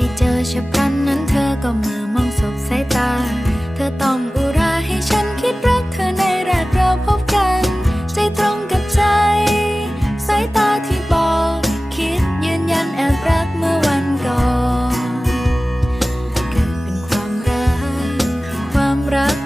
ได้เจอฉับพลันนั้นเธอก็มือมองสบสายตา เธอต้องอุราให้ฉันคิดรักเธอในแรกเราพบกัน ใจตรงกับใจ สายตาที่บอก คิดยืนยันแอบรักเมื่อวันก่อนเกิดเป็นความรัก ความรัก